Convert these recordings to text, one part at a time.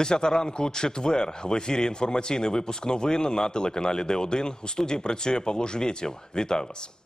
Десята ранку, четвер. В ефірі інформаційний випуск новин на телеканалі Д1. У студії працює Павло Жвєтєв. Вітаю вас.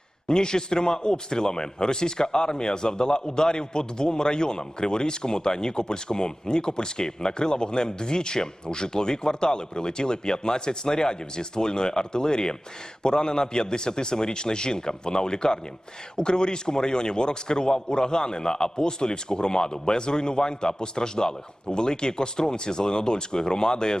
Ніч із трьома обстрілами російська армія завдала ударів по двом районам Криворізькому та Нікопольському. Нікопольський накрила вогнем двічі. У житлові квартали прилетіли 15 снарядів зі ствольної артилерії. Поранена 57-річна жінка. Вона у лікарні. У Криворізькому районі ворог скерував урагани на апостолівську громаду без руйнувань та постраждалих. У великій Костромці Зеленодольської громади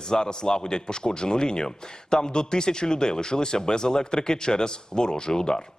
зараз лагодять пошкоджену лінію. Там до тисячі людей лишилися без електрики через ворожий удар.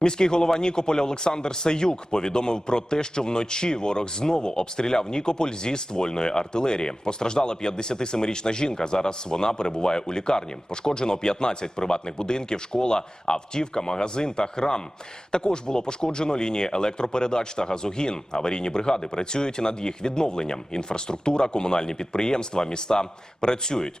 Міський голова Нікополя Олександр Саюк повідомив про те, що вночі ворог знову обстріляв Нікополь зі ствольної артилерії. Постраждала 57-річна жінка. Зараз вона перебуває у лікарні. Пошкоджено 15 приватних будинків, школа, автівка, магазин та храм. Також було пошкоджено лінії електропередач та газогін. Аварійні бригади працюють над їх відновленням. Інфраструктура, комунальні підприємства, міста працюють.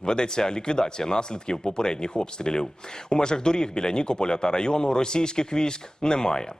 Ведеться ліквідація наслідків попередніх обстрілів. У межах доріг біля Нікополя та району російських військ немає.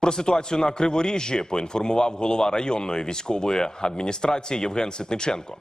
Про ситуацію на Криворіжжі поінформував голова районної військової адміністрації Євген Ситниченко.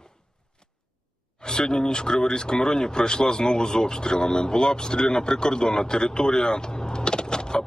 Сьогодні ніч в Криворізькому районі пройшла знову з обстрілами. Була обстріляна прикордонна територія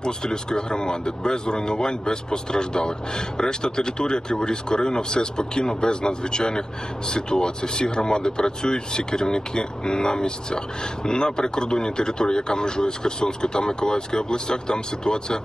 апостолівської громади без руйнувань, без постраждалих. Решта території Криворізького району все спокійно, без надзвичайних ситуацій. Всі громади працюють, всі керівники на місцях. На прикордонній території, яка межує з Херсонською та Миколаївською областях, там ситуація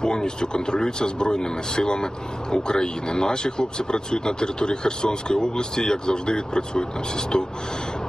повністю контролюється збройними силами України. Наші хлопці працюють на території Херсонської області, як завжди, відпрацюють на всі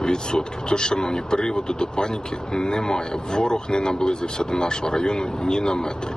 100%. Тож, шановні, приводу до паніки немає. Ворог не наблизився до нашого району ні на метр.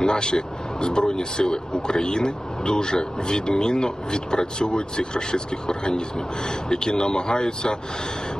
Наші збройні сили України дуже відмінно відпрацьовують цих рашистських організмів, які намагаються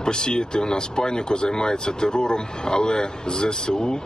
посіяти у нас паніку, займаються терором, але ЗСУ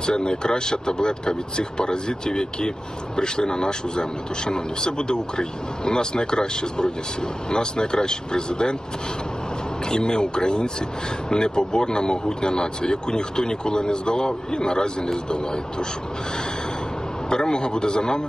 це найкраща таблетка від цих паразитів, які прийшли на нашу землю. То, шановні, все буде Україна. У нас найкращі збройні сили, у нас найкращий президент. І ми, українці, непоборна, могутня нація, яку ніхто ніколи не здолав і наразі не здолає. Тож перемога буде за нами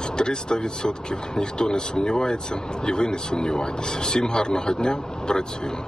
в 300%. Ніхто не сумнівається, і ви не сумніваєтеся. Всім гарного дня, працюємо.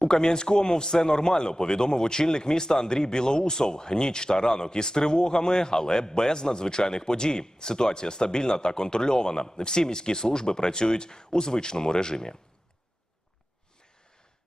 У Кам'янському все нормально, повідомив очільник міста Андрій Білоусов. Ніч та ранок із тривогами, але без надзвичайних подій. Ситуація стабільна та контрольована. Всі міські служби працюють у звичному режимі.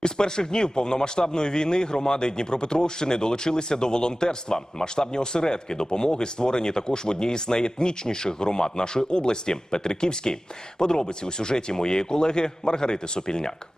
Із перших днів повномасштабної війни громади Дніпропетровщини долучилися до волонтерства. Масштабні осередки допомоги створені також в одній із найетнічніших громад нашої області Петриківській. Подробиці у сюжеті моєї колеги Маргарити Сопільняк.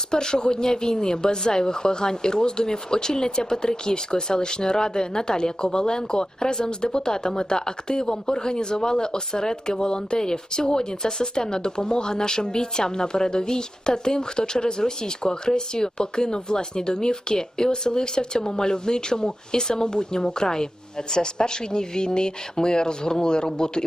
З першого дня війни без зайвих вагань і роздумів очільниця Петриківської селищної ради Наталія Коваленко разом з депутатами та активом організували осередки волонтерів. Сьогодні це системна допомога нашим бійцям на передовій та тим, хто через російську агресію покинув власні домівки і оселився в цьому мальовничому і самобутньому краї. Це з перших днів війни ми розгорнули роботу і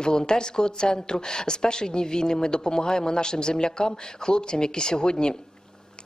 волонтерського центру. З перших днів війни ми допомагаємо нашим землякам, хлопцям, які сьогодні.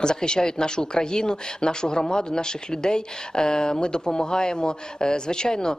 Захищають нашу Україну, нашу громаду, наших людей. Е, Ми допомагаємо, е, звичайно.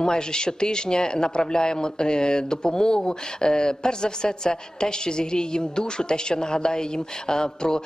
Майже щотижня направляємо е, допомогу. Е, перш за все, це те, що зігріє їм душу, те, що нагадає їм е, про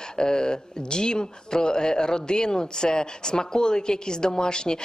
дім, про родину, це смаколики, якісь домашні,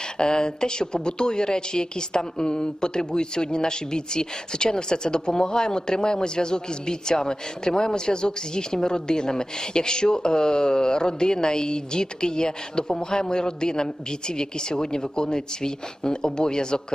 те, що побутові речі, якісь там потребують сьогодні наші бійці. Звичайно, все це допомагаємо. Тримаємо зв'язок із бійцями, тримаємо зв'язок з їхніми родинами. Якщо родина і дітки є, допомагаємо і родинам бійців, які сьогодні виконують свій обов'язок.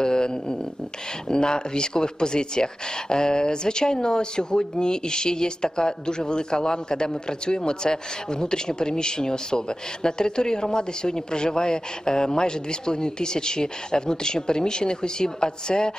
На військових позиціях. Е, Звичайно, сьогодні іще є така дуже велика ланка, де ми працюємо. Це внутрішньо переміщені особи. На території громади сьогодні проживає е, майже 2,5 тисячі е, внутрішньо переміщених осіб. А це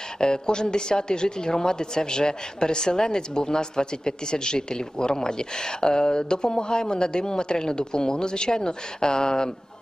кожен десятий житель громади це вже переселенець, бо в нас 25 тисяч жителів у громаді. Допомагаємо, надаємо матеріальну допомогу. Ну, звичайно.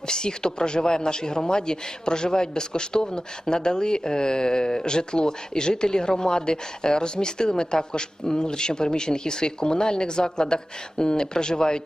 Всі, хто проживає в нашій громаді, проживають безкоштовно, надали е, житло і жителі громади. Е, розмістили ми також внутрішньопереміщених і в своїх комунальних закладах проживають.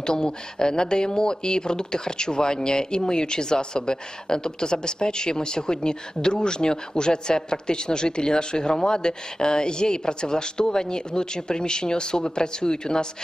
Тому е, надаємо і продукти харчування, і миючі засоби. Е, Тобто забезпечуємо сьогодні дружньо, уже це практично жителі нашої громади. Е, Є і працевлаштовані внутрішньопереміщені особи працюють у нас,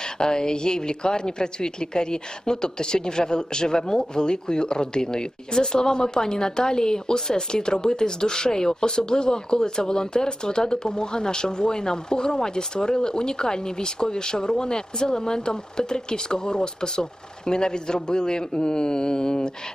є і в лікарні працюють лікарі. Ну тобто сьогодні вже живемо великою родиною. За словами пані Наталії, усе слід робити з душею, особливо коли це волонтерство та допомога нашим воїнам. У громаді створили унікальні військові шеврони з елементом петриківського розпису. Ми навіть зробили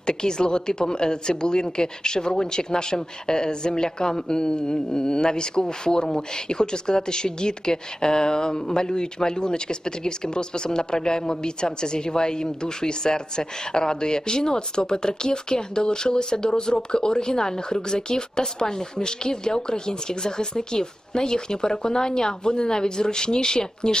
такий з логотипом е, цибулинки, шеврончик нашим е, землякам м, на військову форму. І хочу сказати, що дітки е, малюють малюночки з петриківським розписом, направляємо бійцям. Це зігріває їм душу і серце, радує. Жіноцтво Петриківки долучилося до розробки оригінальних рюкзаків та спальних мішків для українських захисників. На їхнє переконання, вони навіть зручніші ніж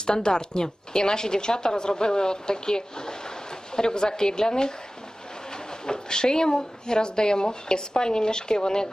стандартні. І наші дівчата розробили от такі рюкзаки для них. Шиємо і роздаємо. І спальні мішки вони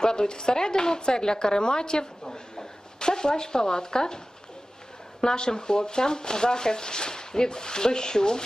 кладуть всередину. Це для карематів. Це плащ-палатка нашим хлопцям. Захист від дощу.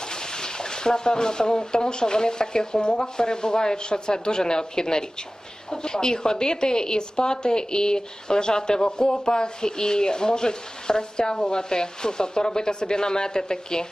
Напевно, тому, тому що вони в таких умовах перебувають, що це дуже необхідна річ. І ходити, і спати, і лежати в окопах, і можуть розтягувати, ну, тобто робити собі намети такі.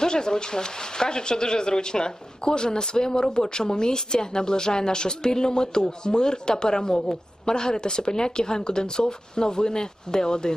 Дуже зручно. Кажуть, що дуже зручно. Кожен на своєму робочому місці наближає нашу спільну мету мир та перемогу. Маргарита Сопельняк, Євген Куденцов. Новини Д1.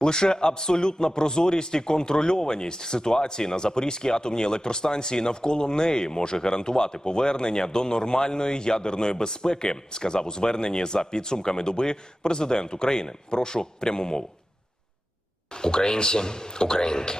Лише абсолютна прозорість і контрольованість ситуації на Запорізькій атомній електростанції навколо неї може гарантувати повернення до нормальної ядерної безпеки, сказав у зверненні за підсумками доби президент України. Прошу пряму мову. Українці, українки.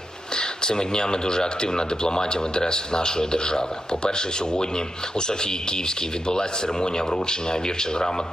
Цими днями дуже активна дипломатія в інтересах нашої держави. По-перше, сьогодні у Софії Київській відбулася церемонія вручення вірчих грамот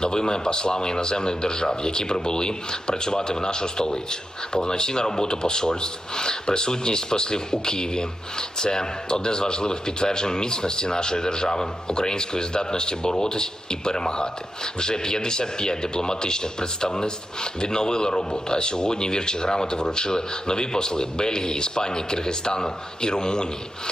новими послами іноземних держав, які прибули працювати в нашу столицю. Повноцінна робота посольств, присутність послів у Києві це одне з важливих підтверджень міцності нашої держави, української здатності боротись і перемагати. Вже 55 дипломатичних представництв відновили роботу. А сьогодні вірчі грамоти вручили нові посли Бельгії, Іспанії, Киргизстану і Румунії.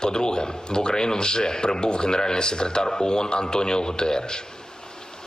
По-друге, в Україну вже прибув генеральний секретар ООН Антоніо Гутереш.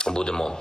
Будемо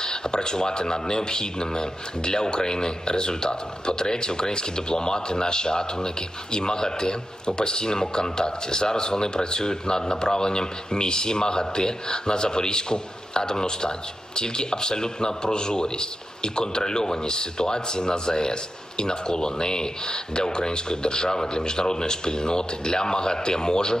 працювати над необхідними для України результатами. По-третє, українські дипломати, наші атомники і МАГАТЕ у постійному контакті. Зараз вони працюють над направленням місії МАГАТЕ на Запорізьку атомну станцію. Тільки абсолютна прозорість і контрольованість ситуації на ЗАЕС і навколо неї для української держави, для міжнародної спільноти, для МАГАТЕ може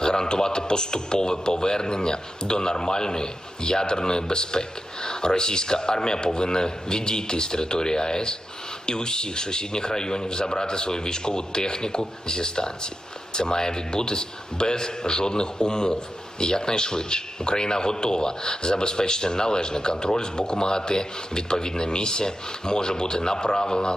гарантувати поступове повернення до нормальної ядерної безпеки. Російська армія повинна відійти з території АЕС і усіх сусідніх районів забрати свою військову техніку зі станції. Це має відбутись без жодних умов. І якнайшвидше Україна готова забезпечити належний контроль з боку МАГАТЕ. Відповідна місія може бути направлена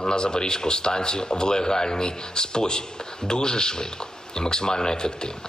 на Запорізьку станцію в легальний спосіб, дуже швидко і максимально ефективно.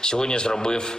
Сьогодні зробив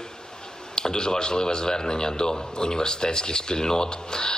Дуже важливе звернення до університетських спільнот,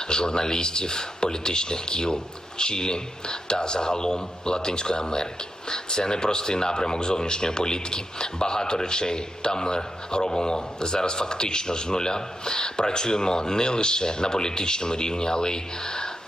журналістів, політичних кіл Чилі та загалом Латинської Америки. Це непростий напрямок зовнішньої політики. Багато речей там ми робимо зараз фактично з нуля. Працюємо не лише на політичному рівні, але й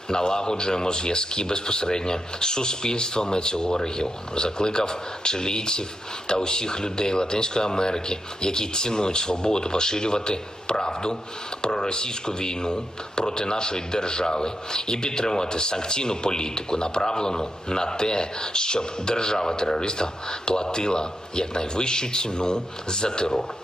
налагоджуємо зв'язки безпосередньо з суспільствами цього регіону. Закликав чилійців та усіх людей Латинської Америки, які цінують свободу, поширювати правду про російську війну проти нашої держави і підтримувати санкційну політику, направлену на те, щоб держава-терориста платила якнайвищу ціну за терор.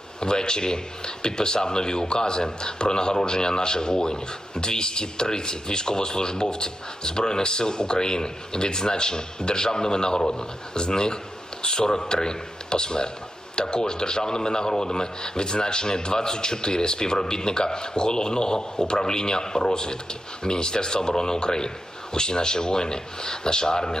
Ввечері підписав нові укази про нагородження наших воїнів. 230 військовослужбовців Збройних сил України відзначені державними нагородами. З них 43 посмертно. Також державними нагородами відзначені 24 співробітника головного управління розвідки Міністерства оборони України. Усі наші воїни, наша армія,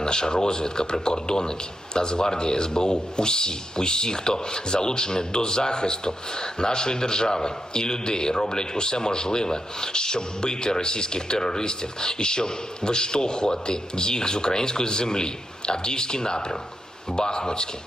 наша розвідка, прикордонники, Нацгвардія, СБУ, усі, усі, хто залучений до захисту нашої держави і людей, роблять усе можливе, щоб бити російських терористів і щоб виштовхувати їх з української землі. Авдіївський напрямок, Бахмутський,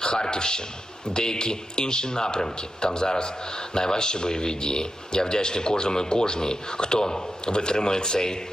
Харківщина, деякі інші напрямки. Там зараз найважчі бойові дії. Я вдячний кожному і кожній, хто витримує цей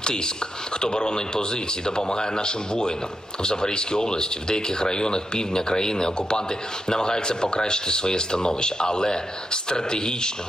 тиск, хто боронить позиції, допомагає нашим воїнам в Запорізькій області, в деяких районах півдня країни окупанти намагаються покращити своє становище, але стратегічно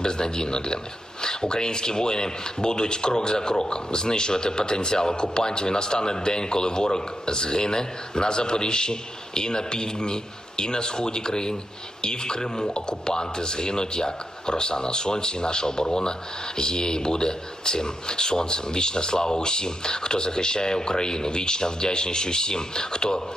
безнадійно для них. Українські воїни будуть крок за кроком знищувати потенціал окупантів. І настане день, коли ворог згине на Запоріжжі і на півдні, і на сході країни, і в Криму окупанти згинуть як роса на сонці. І наша оборона є і буде цим сонцем. Вічна слава усім, хто захищає Україну. Вічна вдячність усім, хто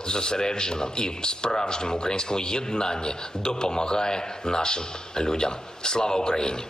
зосереджено і в справжньому українському єднанні допомагає нашим людям. Слава Україні!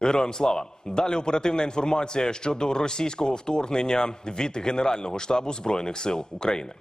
Героям слава! Далі оперативна інформація щодо російського вторгнення від Генерального штабу збройних сил України.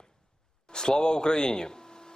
Слава Україні!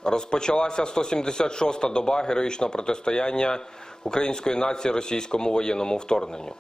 Розпочалася 176-та доба героїчного протистояння української нації російському воєнному вторгненню.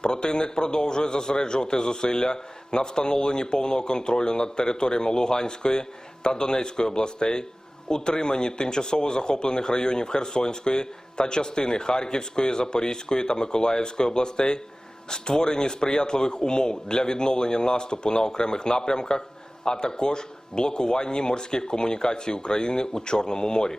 Противник продовжує зосереджувати зусилля на встановленні повного контролю над територіями Луганської та Донецької областей, утриманні тимчасово захоплених районів Херсонської та частини Харківської, Запорізької та Миколаївської областей, створенні сприятливих умов для відновлення наступу на окремих напрямках, а також блокуванні морських комунікацій України у Чорному морі.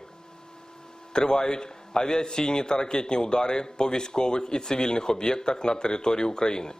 Тривають авіаційні та ракетні удари по військових і цивільних об'єктах на території України.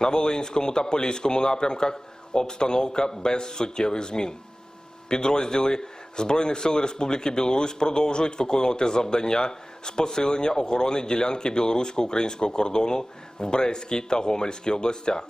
На Волинському та Поліському напрямках обстановка без суттєвих змін. Підрозділи Збройних сил Республіки Білорусь продовжують виконувати завдання з посилення охорони ділянки білорусько-українського кордону в Брестській та Гомельській областях.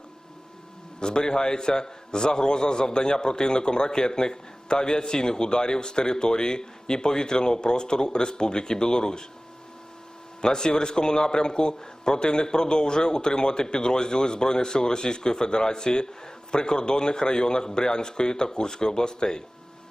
Зберігається загроза завдання противником ракетних та авіаційних ударів з території і повітряного простору Республіки Білорусь. На Сіверському напрямку противник продовжує утримувати підрозділи Збройних сил Російської Федерації в прикордонних районах Брянської та Курської областей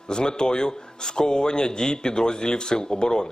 з метою сковування дій підрозділів Сил оборони.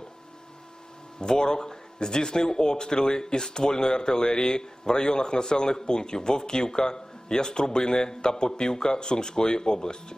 Ворог здійснив обстріли із ствольної артилерії в районах населених пунктів Вовківка, Яструбине та Попівка Сумської області.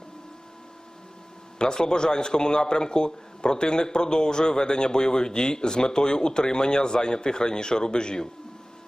На Слобожанському напрямку противник продовжує ведення бойових дій з метою утримання зайнятих раніше рубежів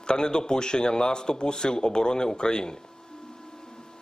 та недопущення наступу Сил оборони України.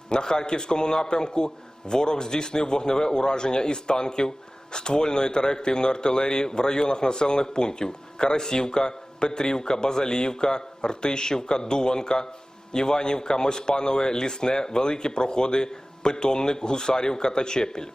На Харківському напрямку ворог здійснив вогневе ураження із танків, ствольної та реактивної артилерії в районах населених пунктів Карасівка, Петрівка, Базаліївка, Ртищівка, Дуванка, Іванівка, Мосьпанове, Лісне, Великі Проходи, Питомник, Гусарівка та Чепіль.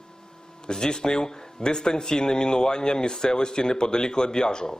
Здійснив дистанційне мінування місцевості неподалік Леб'яжого.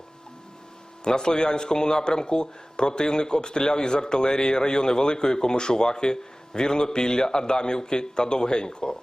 На Слов'янському напрямку противник обстріляв із артилерії райони Великої Комишувахи, Вірнопілля, Адамівки та Довгенького.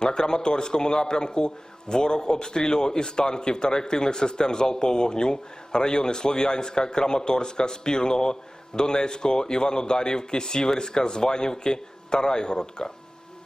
На Краматорському напрямку ворог обстрілював із танків та реактивних систем залпового вогню райони Слов'янська, Краматорська, Спірного, Донецького, Іванодарівки, Сіверська, Званівки та Райгородка.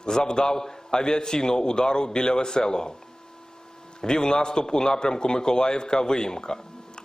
Завдав авіаційного удару біля Веселого. Вів наступ у напрямку Миколаївка-Виїмка.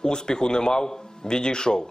Успіху не мав, відійшов.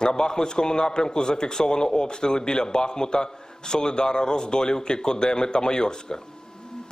На Бахмутському напрямку зафіксовано обстріли біля Бахмута, Солидара, Роздолівки, Кодеми та Майорська.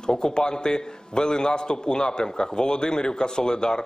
Окупанти вели наступ у напрямках Володимирівка, Солидар,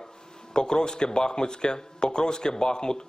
Покровське Бахмутське, Покровське Бахмут,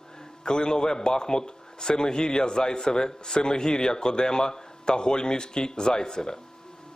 Клинове Бахмут, Семигір'я Зайцеве, Семигір'я Кодема та Гольмівський Зайцеве.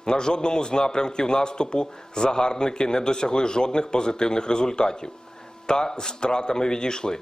На жодному з напрямків наступу загарбники не досягли жодних позитивних результатів та з втратами відійшли.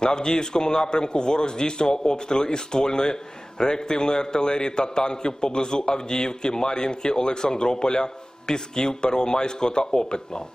На Авдіївському напрямку ворог здійснював обстріли із ствольної реактивної артилерії та танків поблизу Авдіївки, Мар'їнки, Олександрополя, Пісків, Первомайського та Опитного.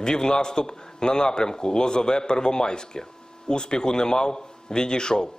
Вів наступ на напрямку Лозове Первомайське. Успіху не мав, відійшов.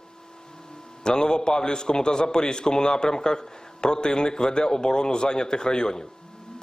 На Новопавлівському та Запорізькому напрямках противник веде оборону зайнятих районів.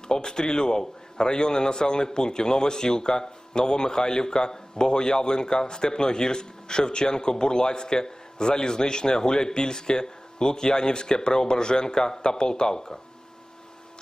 Обстрілював райони населених пунктів Новосілка, Новомихайлівка, Богоявленка, Степногірськ, Шевченко, Бурлацьке, Залізничне, Гуляйпільське, Лук'янівське, Преображенка та Полтавка.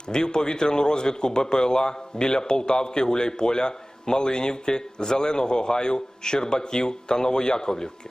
Вів повітряну розвідку БПЛА біля Полтавки, Гуляйполя, Малинівки, Зеленого Гаю, Щербаків та Новояковлівки.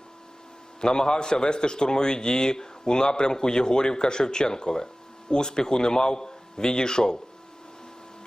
Намагався вести штурмові дії у напрямку Єгорівка-Шевченкове. Успіху не мав, відійшов.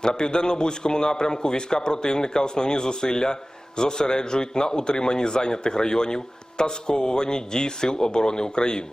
На південно-бузькому напрямку війська противника основні зусилля зосереджують на утриманні зайнятих районів та сковуванні дій Сил оборони України.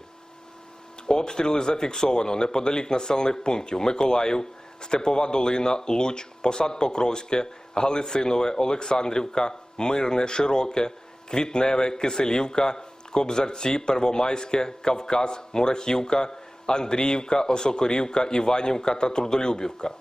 Обстріли зафіксовано неподалік населених пунктів Миколаїв, Степова Долина, Луч, Посад Покровське, Галицинове, Олександрівка, Мирне, Широке, Квітневе, Киселівка, Кобзарці, Первомайське, Кавказ, Мурахівка, Андріївка, Осокорівка, Іванівка та Трудолюбівка.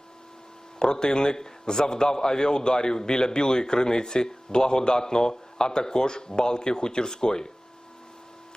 Противник завдав авіаударів біля Білої Криниці, Благодатного, а також Балки Хутірської.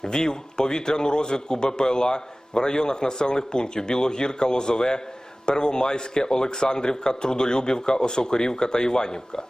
Вів повітряну розвідку БПЛА в районах населених пунктів Білогірка, Лозове, Первомайське, Олександрівка, Трудолюбівка, Осокорівка та Іванівка.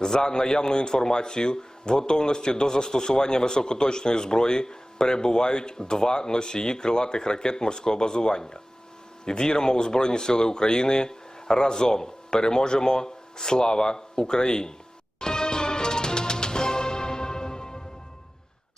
За наявною інформацією, в готовності до застосування високоточної зброї перебувають два носії крилатих ракет морського базування. Віримо у Збройні Сили України. Разом переможемо! Слава Україні!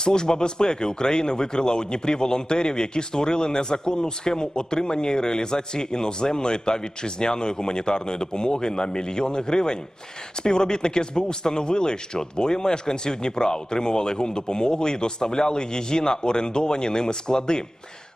Служба безпеки України викрила у Дніпрі волонтерів, які створили незаконну схему отримання і реалізації іноземної та вітчизняної гуманітарної допомоги на мільйони гривень. Співробітники СБУ встановили, що двоє мешканців Дніпра отримували гумдопомогу і доставляли її на орендовані ними склади.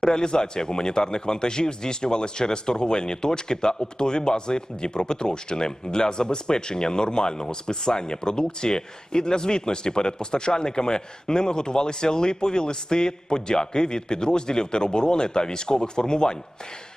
Реалізація гуманітарних вантажів здійснювалась через торговельні точки та оптові бази Дніпропетровщини для забезпечення нормального списання продукції і для звітності перед постачальниками. Ними готувалися липові листи подяки від підрозділів тероборони та військових формувань.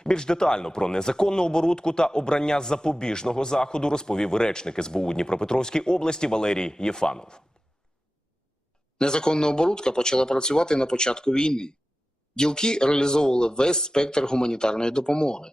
Більш детально про незаконну оборудку та обрання запобіжного заходу розповів речник СБУ Дніпропетровській області Валерій Єфанов. Незаконна оборудка почала працювати на початку війни. Ділки реалізовували весь спектр гуманітарної допомоги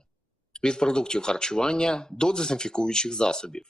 від продуктів харчування до дезінфікуючих засобів,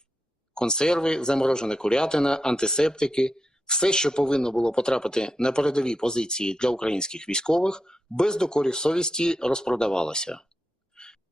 консерви, заморожена курятина, антисептики все, що повинно було потрапити на передові позиції для українських військових, без докорів совісті розпродавалося.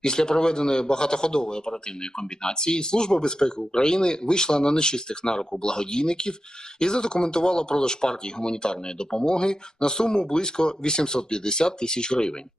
Після проведеної багатоходової оперативної комбінації Служба безпеки України вийшла на нечистих на руку благодійників і задокументувала продаж партій гуманітарної допомоги на суму близько 850 тисяч гривень.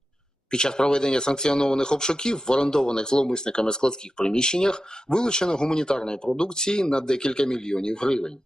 Під час проведення санкціонованих обшуків в орендованих зловмисниками складських приміщеннях вилучено гуманітарної продукції на декілька мільйонів гривень.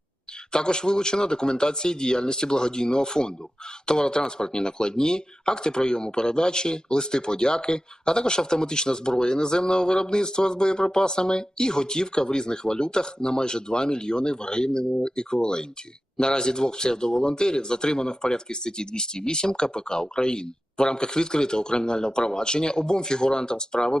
Також вилучено документації діяльності благодійного фонду, товаротранспортні накладні, акти прийому передачі, листи подяки, а також автоматична зброя іноземного виробництва з боєприпасами і готівка в різних валютах на майже 2 мільйони в гривневому еквіваленті. Наразі двох псевдоволонтерів затримано в порядку статті 208 КПК України. В рамках відкритого кримінального провадження обом фігурантам справи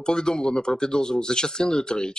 повідомлено про підозру за частиною 3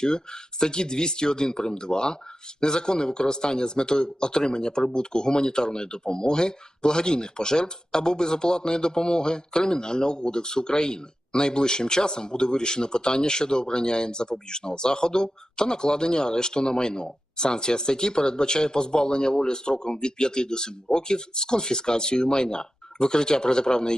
статті 201 прим. 2 незаконне використання з метою отримання прибутку гуманітарної допомоги, благодійних пожертв або безоплатної допомоги Кримінального кодексу України. Найближчим часом буде вирішено питання щодо обрання їм запобіжного заходу та накладення арешту на майно. Санкція статті передбачає позбавлення волі строком від 5 до 7 років з конфіскацією майна. Викриття протиправної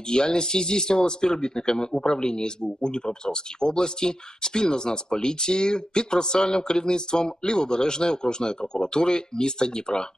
діяльності здійснювало співробітниками управління СБУ у Дніпропетровській області спільно з Нацполіцією під процесуальним керівництвом Лівобережної окружної прокуратури міста Дніпра.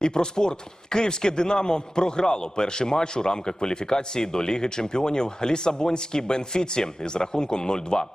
І про спорт. Київське Динамо програло перший матч у рамках кваліфікації до Ліги Чемпіонів Лісабонській Бенфіці із рахунком 0-2.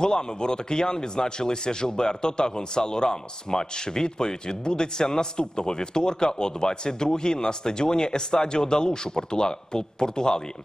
Голами ворота киян відзначилися Жилберто та Гонсало Рамос. Матч відповідь відбудеться наступного вівторка о 22-й на стадіоні Естадіо Далушу Португалії.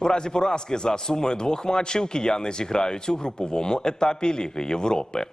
В разі поразки за сумою двох матчів кияни зіграють у груповому етапі Ліги Європи.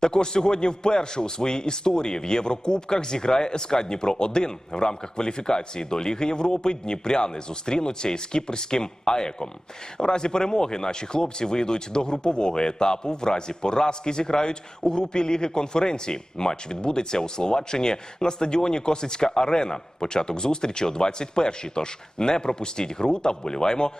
Також сьогодні вперше у своїй історії в Єврокубках зіграє СК Дніпро 1 в рамках кваліфікації до Ліги Європи. Дніпряни зустрінуться із кіпрським АЕКом. В разі перемоги наші хлопці вийдуть до групового етапу. В разі поразки зіграють у групі Ліги конференції. Матч відбудеться у Словаччині на стадіоні Косицька Арена. Початок зустрічі о 21-й, Тож не пропустіть гру та вболіваємо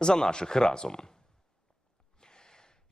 за наших разом.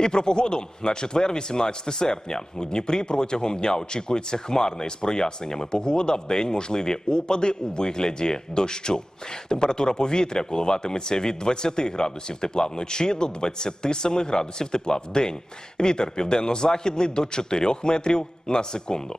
І про погоду на четвер, 18 серпня. У Дніпрі протягом дня очікується хмарна із проясненнями погода. В день можливі опади у вигляді дощу. Температура повітря коливатиметься від 20 градусів тепла вночі до 27 градусів тепла в день. Вітер південно-західний до 4 метрів на секунду.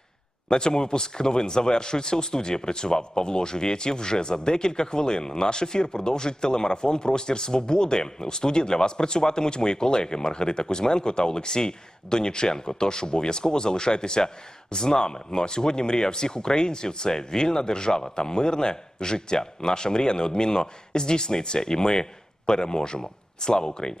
На цьому випуск новин завершується. У студії працював Павло Живєтів. Вже за декілька хвилин наш ефір продовжить телемарафон Простір свободи. У студії для вас працюватимуть мої колеги Маргарита Кузьменко та Олексій Доніченко. Тож обов'язково залишайтеся з нами. Ну а сьогодні мрія всіх українців це вільна держава та мирне життя. Наша мрія неодмінно здійсниться, і ми переможемо. Слава Україні!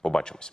Побачимось.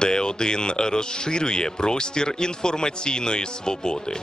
Д1 розширює простір інформаційної свободи.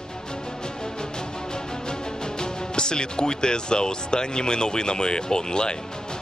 Слідкуйте за останніми новинами онлайн.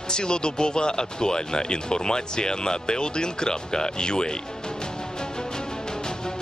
Цілодобова актуальна інформація на d1.ua.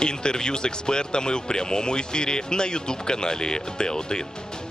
Інтерв'ю з експертами в прямому ефірі на Ютуб-каналі Д1.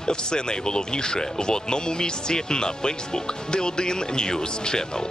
Все найголовніше в одному місці на Facebook Д1 News Channel.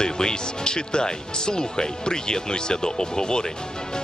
Дивись, читай, слухай, приєднуйся до обговорень.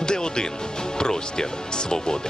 Д1 простір свободи.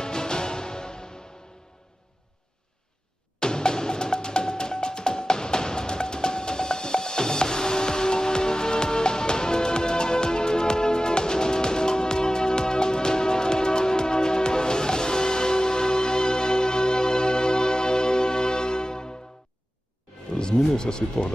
Змінився свій погляд